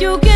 you